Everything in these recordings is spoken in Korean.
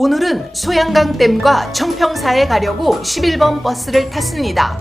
오늘은 소양강댐과 청평사에 가려고 11번 버스를 탔습니다.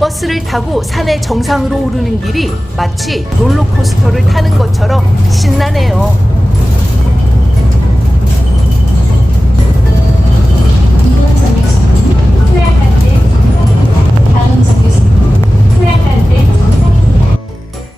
버스를 타고 산의 정상으로 오르는 길이 마치 롤러코스터를 타는 것처럼 신나네요.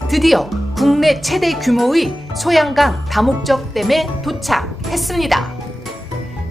드디어 국내 최대 규모의 소양강 다목적댐에 도착 했습니다.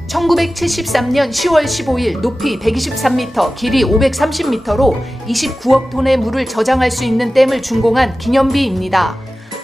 1973년 10월 15일 높이 123m, 길이 530m로 29억 톤의 물을 저장할 수 있는 댐을 준공한 기념비입니다.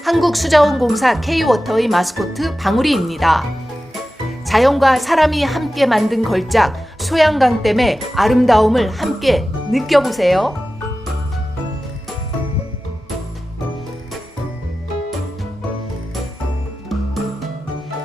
한국수자원공사 K워터의 마스코트 방울이입니다. 자연과 사람이 함께 만든 걸작 소양강 댐의 아름다움을 함께 느껴보세요.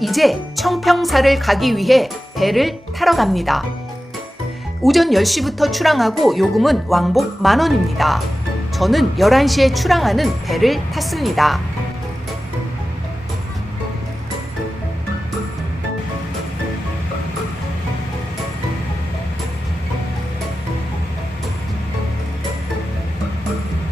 이제 청평사를 가기 위해 배를 타러 갑니다. 오전 10시부터 출항하고 요금은 왕복 만 원입니다. 저는 11시에 출항하는 배를 탔습니다.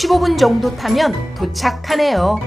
십오 분 정도 타면 도착하네요.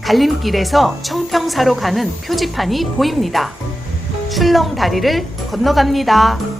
갈림길에서 청평사로 가는 표지판이 보입니다. 출렁 다리를 건너갑니다.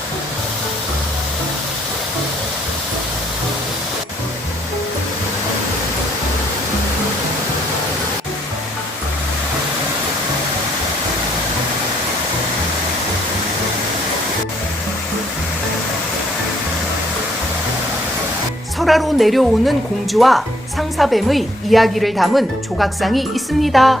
설화로 내려오는 공주와 상사뱀의 이야기를 담은 조각상이 있습니다.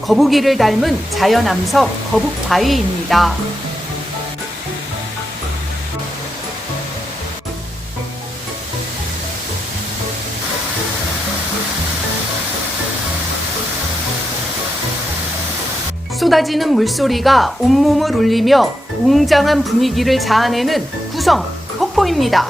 거북이를 닮은 자연암석 거북바위입니다. 쏟아지는 물소리가 온몸을 울리며 웅장한 분위기를 자아내는 구성 폭포입니다.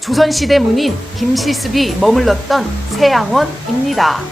조선시대 문인 김시습이 머물렀던 세양원입니다.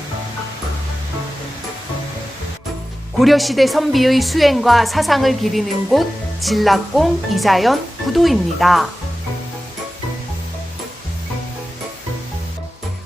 고려시대 선비의 수행과 사상을 기리는 곳 진락공 이자연 부도입니다.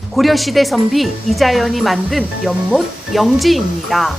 고려시대 선비 이자연이 만든 연못 영지입니다.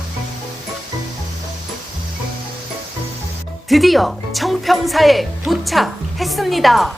드디어 청평사에 도착했습니다.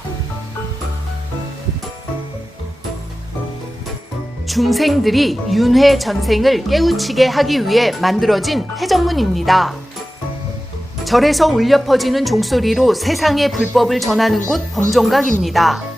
중생들이 윤회 전생을 깨우치게 하기 위해 만들어진 회전문입니다. 절에서 울려 퍼지는 종소리로 세상의 불법을 전하는 곳 범종각입니다.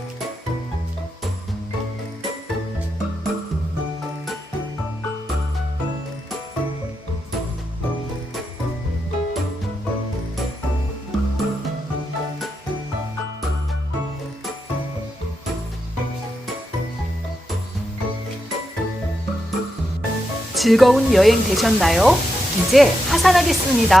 즐거운 여행 되셨나요? 이제 하산하겠습니다.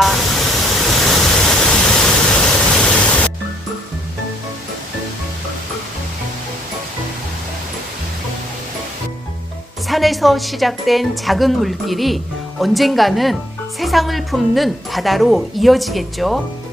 산에서 시작된 작은 물길이 언젠가는 세상을 품는 바다로 이어지겠죠.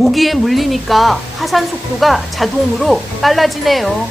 모기에 물리니까 하산 속도가 자동으로 빨라지네요.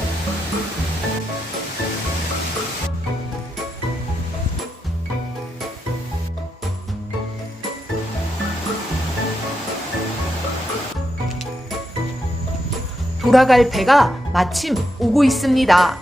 돌아갈 배가 마침 오고 있습니다.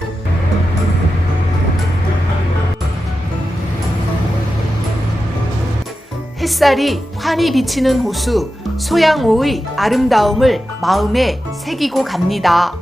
햇살이 환히 비치는 호수 소양호의 아름다움을 마음에 새기고 갑니다.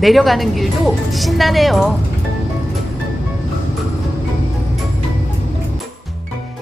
내려가는 길도 신나네요.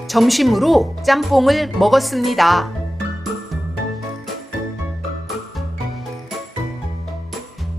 점심으로 짬뽕을 먹었습니다.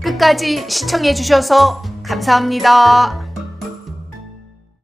끝까지 시청해 주셔서 감사합니다.